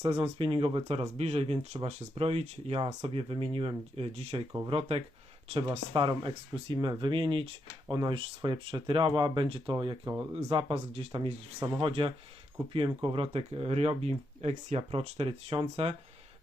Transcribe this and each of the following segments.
Sezon spinningowy coraz bliżej, więc trzeba się zbroić. Ja sobie wymieniłem e, dzisiaj kołowrotek. Trzeba starą Exclusimę wymienić. Ona już swoje przetyrała. Będzie to jako zapas gdzieś tam jeździć w samochodzie. Kupiłem kołowrotek Ryobi Exia Pro 4000.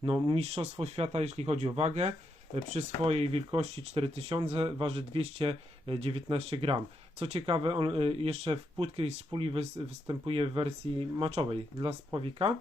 No, mistrzostwo świata, jeśli chodzi o wagę. E, Przy swojej wielkości 4000 waży 219 gram. Co ciekawe, on e, jeszcze w płytkiej szpuli wys- występuje w wersji maczowej dla spławika.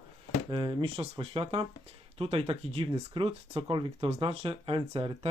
E, Mistrzostwo Świata. Tutaj taki dziwny skrót, cokolwiek to znaczy, NCRT.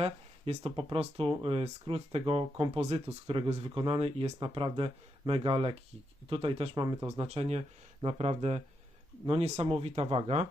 Jest to po prostu skrót tego kompozytu, z którego jest wykonany i jest naprawdę mega lekki. Tutaj też mamy to znaczenie, naprawdę no niesamowita waga.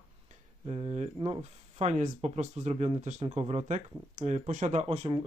E, No fajnie jest po prostu zrobiony też ten kołowrotek. E, Posiada 8,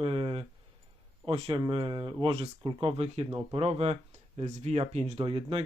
8 łożysk kulkowych, jedno oporowe, e, zwija 5 do 1.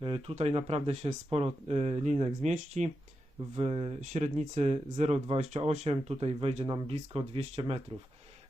E, Tutaj naprawdę się sporo e, linek zmieści. W średnicy 0,28 tutaj wejdzie nam blisko 200 metrów,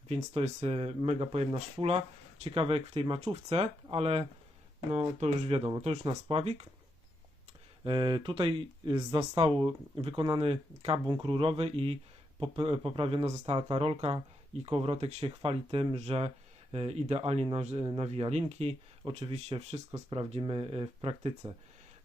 więc to jest e, mega pojemna szpula. Ciekawe jak w tej maczówce, ale no to już wiadomo, to już na spławik. E, Tutaj został wykonany kabunk rurowy i pop- poprawiona została ta rolka i kołowrotek się chwali tym, że e, idealnie nawija linki. Oczywiście wszystko sprawdzimy e, w praktyce.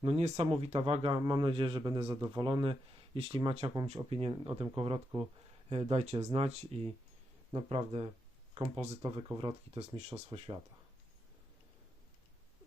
No niesamowita waga, mam nadzieję, że będę zadowolony. Jeśli macie jakąś opinię o tym kołowrotku, e, dajcie znać i naprawdę kompozytowe kołowrotki to jest mistrzostwo świata.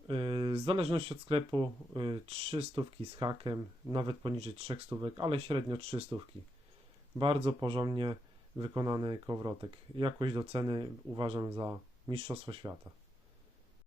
Yy, W zależności od sklepu yy, 3 stówki z hakiem, nawet poniżej 3 stówek, ale średnio 3 stówki. Bardzo porządnie wykonany kołowrotek. Jakość do ceny uważam za mistrzostwo świata.